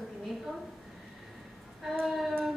αυτοκινήτων. Ε,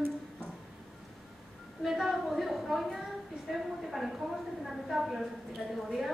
μετά από δύο χρόνια πιστεύουμε ότι επανερχόμαστε δυναμικά πλέον σε αυτή την κατηγορία.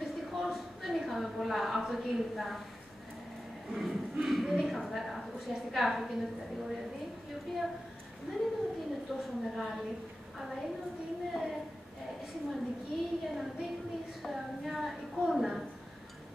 Δυστυχώς δεν είχαμε πολλά αυτοκίνητα. Ε, δεν είχαμε ουσιαστικά αυτοκίνητα στην κατηγορία D, η οποία δεν είναι ότι είναι τόσο μεγάλη, αλλά είναι ότι είναι ε, σημαντική για να δείχνεις ε, μια εικόνα.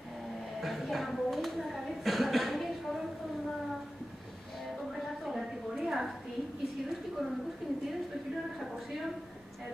Ε, για να μπορεί να καλύψει τι ανάγκε όλων των, ε, των πελατών. Στην κατηγορία αυτή, ισχυρού και οικονομικού κινητήρε των 1600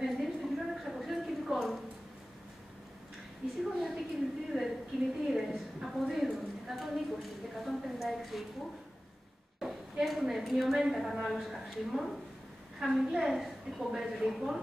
βενζίνη των 1600 κυβικών. Οι σύγχρονοι αυτοί κινητήρες αποδίδουν 120 και 156 οίκου και έχουν μειωμένη κατανάλωση καυσίμων, χαμηλές εκπομπές ρήπων,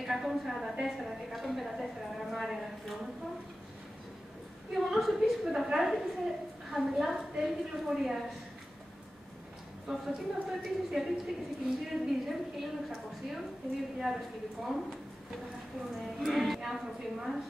144 και 154 γραμμάρια ένα χιλιόμετρο. Γεγονός επίσης που μεταφράζεται σε χαμηλά τέλη κυκλοφορίας. Το αυτοκίνητο αυτό επίσης διαθέτει και σε κινητήρε diesel 1600 και 2000 κυβικών, που θα σας πούνε οι άνθρωποι μας.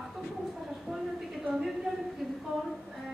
Αυτό που θα σας πω είναι ότι και των 2.000 κυβικών ε,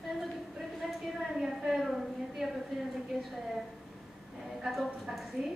φαίνεται ότι πρέπει να έχει ένα ενδιαφέρον γιατί απευθύνεται και σε ε, κατόχου ταξί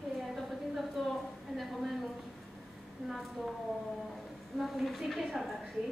και το αυτοκίνητο αυτό ενδεχομένως να το, να το και σαν ταξί.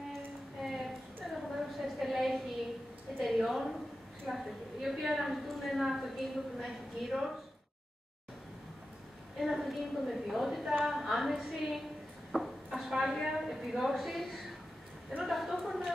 Ε, ε, ενδεχομένως σε στελέχη εταιριών, οι οποίοι αναζητούν ένα αυτοκίνητο που να έχει κύρος, ένα αυτοκίνητο με ποιότητα, άνεση, ασφάλεια, επιδόσεις, ενώ ταυτόχρονα,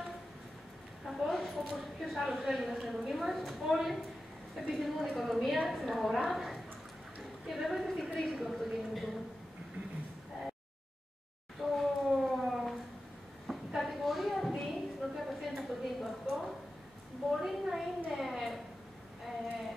καθώς όπως ποιος άλλος θέλει να στην εποχή μας, όλοι επιθυμούν οικονομία, στην αγορά και βέβαια και στη χρήση του αυτοκίνητου. Ε, το... Η κατηγορία D, στην οποία απευθύνεται το αυτοκίνητο αυτό, μπορεί να είναι, ε,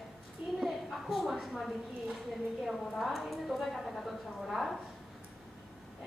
είναι ακόμα σημαντική στην ελληνική αγορά, είναι το 10% της αγοράς,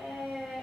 ε,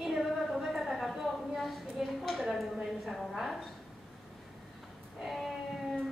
είναι βέβαια το 10% μιας γενικότερα μειωμένης αγοράς. Ε,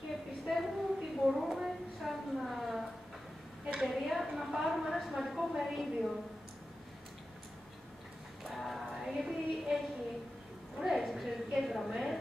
και πιστεύουμε ότι μπορούμε σαν εταιρεία να πάρουμε ένα σημαντικό μερίδιο. γιατί έχει ωραίες εξαιρετικές γραμμές,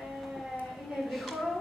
ε, είναι γρήγορο,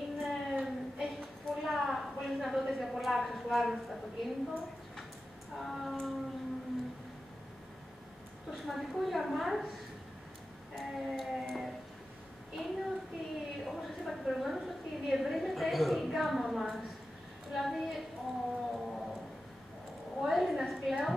είναι, έχει πολλά, πολλές δυνατότητες για πολλά αξεσουάρια στο αυτοκίνητο. το σημαντικό για μας ε, είναι ότι, όπως σας είπα και προηγουμένως, ότι διευρύνεται έτσι η γκάμα μας. Δηλαδή, ο, ο Έλληνας πλέον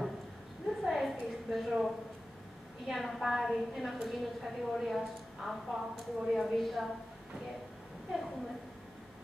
δεν θα έρθει στην πεζό για να πάρει ένα αυτοκίνητο της κατηγορίας Α, κατηγορία Β και έχουμε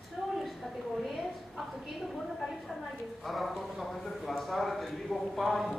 σε όλες τις κατηγορίες αυτοκίνητο μπορεί να καλύψει τα ανάγκη Άρα αυτό που θα φαίνεται πλασάρεται λίγο πάνω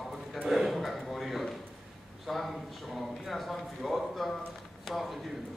από την κατεύθυνση κατηγορία σαν φυσιογνωμία, σαν ποιότητα, σαν αυτοκίνητο.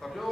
Τα πιο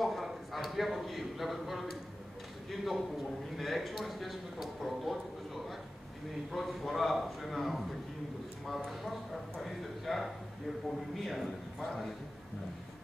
αρχή από εκεί, βλέπετε λοιπόν ότι το αυτοκίνητο που είναι έξω, εν σχέση με το πρωτότυπο ζωάκι, είναι η πρώτη φορά που σε ένα αυτοκίνητο της μάρκας μας εμφανίζεται πια η επωνυμία της μάρκας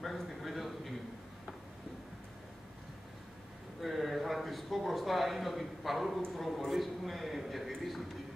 μέχρι στην χρήση του αυτοκίνητου. Ε, χαρακτηριστικό μπροστά είναι ότι παρόλο που οι προβολεί έχουν διατηρήσει την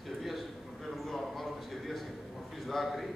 σχεδίαση, την οποία νομίζω ονομάζουμε σχεδίαση μορφής δάκρυ,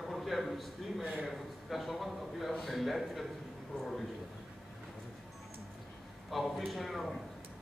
έχουν πια εμπλουτιστεί με φωτιστικά σώματα τα οποία έχουν LED και κατευθυντική προβολή. Από πίσω είναι ένα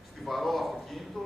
στιβαρό αυτοκίνητο,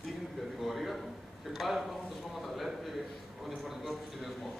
δείχνει την κατηγορία του και πάλι υπάρχουν τα σώματα LED και ο διαφορετικός του σχεδιασμό.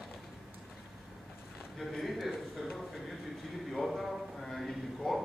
Διατηρείται στο εσωτερικό του αυτοκινήτου υψηλή ποιότητα ε, υλικών.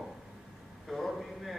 Θεωρώ ότι είναι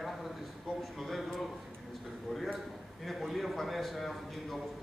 ένα χαρακτηριστικό που συνοδεύει όλο το αυτοκίνητο τη κατηγορία. Είναι πολύ εμφανέ σε ένα αυτοκίνητο όπω το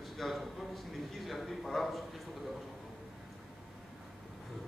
2008 και συνεχίζει αυτή η παράδοση και στο 508.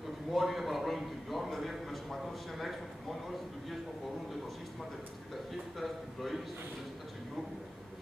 Το τιμόνι είναι παραπλών λειτουργιών, δηλαδή έχουμε ενσωματώσει σε ένα έξυπνο τιμόνι όλε τι λειτουργίε που αφορούν το οικοσύστημα, την ταχύτητα, την πλοήγηση, την του ταξιδιού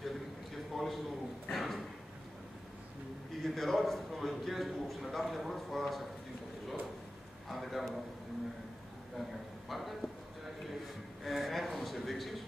και την διευκόλυνση του Οι ιδιαιτερότητες τεχνολογικέ που συναντάμε για πρώτη φορά σε αυτή την πεζό, αν δεν κάνουμε αυτό που είναι κάνει από το market, έχουμε σε δείξεις.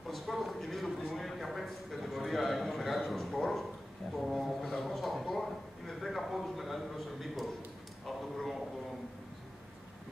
Το βασικό του αυτοκινήτου που είναι και απέτυχε στην κατηγορία είναι ο μεγαλύτερος χώρος. Το 508 είναι 10 πόντους μεγαλύτερος σε μήκος από το,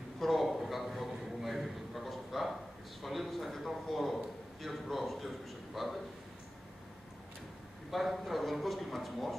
μικρό από το κάτω πρώτο εξασφαλίζοντας αρκετό χώρο και τους μπρος και τους πίσω επιβάτες. Υπάρχει τετραζωνικός κλιματισμός,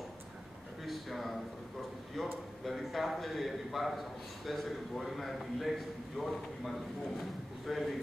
επίσης ένα διαφορετικό στοιχείο, δηλαδή κάθε επιβάτης από τους τέσσερις μπορεί να επιλέξει την ποιότητα του κλιματισμού που θέλει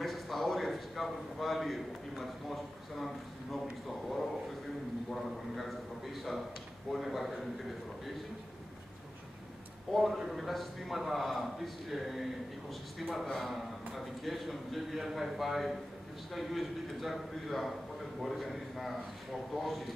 μέσα στα όρια φυσικά που επιβάλλει ο κλιματισμός σε έναν κοινό κλειστό χώρο. δεν μπορεί να έχουμε μεγάλη διαφοροποίησης, αλλά μπορεί να υπάρχει μια διαφοροποίηση. Όλα τα ηλεκτρονικά συστήματα, οικοσυστήματα, navigation, JBL, Hi-Fi και φυσικά USB και jack πρίζα, οπότε μπορεί κανείς να φορτώσει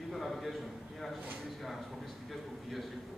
ή το navigation ή να χρησιμοποιήσει, να χρησιμοποιήσει δικές του πηγές ύπου.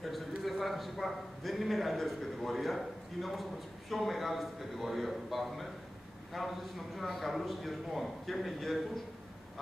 Η εξαιρετική διαστάσει, είπα, δεν είναι η μεγαλύτερη στην κατηγορία, είναι όμως από τις πιο μεγάλες στην κατηγορία που υπάρχουν, κάνοντας έτσι νομίζω έναν καλό συνδυασμό και μεγέθους,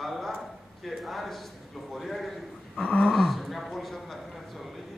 αλλά και άρεσης στην κυκλοφορία, γιατί σε μια πόλη σαν την Αθήνα Θεσσαλονίκη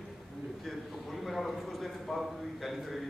και το πολύ μεγάλο μήκο δεν είναι πάντοτε η καλύτερη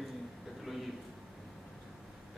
επιλογή.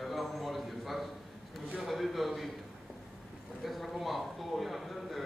Εδώ έχουμε όλε τι διαστάσει. Στην ουσία θα δείτε ότι με 4,8 για να ξέρετε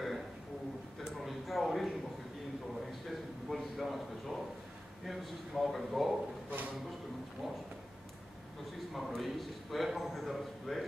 που τεχνολογικά ορίζουν το αυτοκίνητο εν σχέση με την πόλη συντάμα τη Peugeot είναι το σύστημα Open Door, ο προγραμματικό κλιματισμό, το σύστημα πλοήγηση, το έρχομαι και τα display,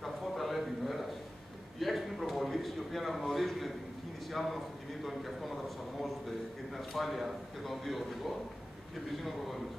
τα φώτα LED ημέρα, η έξυπνη προβολής, η οποία αναγνωρίζουν την κίνηση άλλων αυτοκινήτων και αυτόματα προσαρμόζονται για την ασφάλεια και των δύο οδηγών και τη ζήνων προβολής.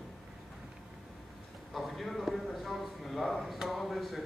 Τα αυτοκίνητα τα οποία θα εισάγονται στην Ελλάδα εισάγονται σε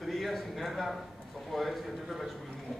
τρία συν ένα, να το πω έτσι, επίπεδα εξοπλισμού.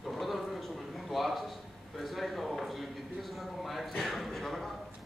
Στο πρώτο επίπεδο εξοπλισμού, το Axis, θα εισάγει το ψηλοκητήρα σε 1,6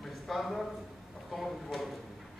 με στάνταρ αυτόματο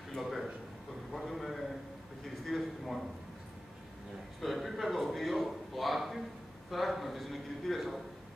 πιλωτέ. Το κυβότιο με χειριστήρια στο τιμόνι. Στο επίπεδο 2, το Active, θα έχουμε τι συνοικητήρε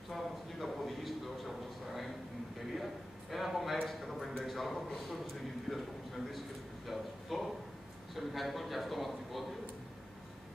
σαν αυτοκίνητα που οδηγήσετε όσοι από εσά θα είναι την εταιρεία, 1,656 άλογα, προ του συνοικητήρε που έχουμε συναντήσει και στο 2008, σε μηχανικό και αυτόματο κυβότιο.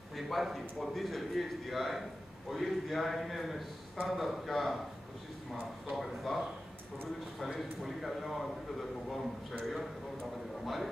Θα υπάρχει ο Diesel EHDI. Ο EHDI είναι με στάνταρ πια το σύστημα στο Fast, το οποίο εξασφαλίζει πολύ καλό επίπεδο εκπομπών ψαερίων, 115 γραμμάρια,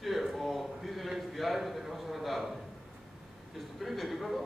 και ο Diesel HDI με 140 Και στο τρίτο επίπεδο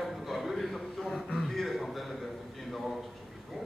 έχουμε το αλλούριο, το πιο πλήρες, αν θέλετε, αυτοκίνητο όλο του εξοπλισμού,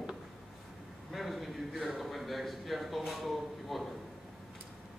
με κινητήρα 156 και αυτόματο κυβότιο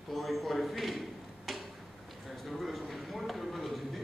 το η κορυφή αριστερού πέδος του πληθυσμού είναι πολύ, επίπεδο GD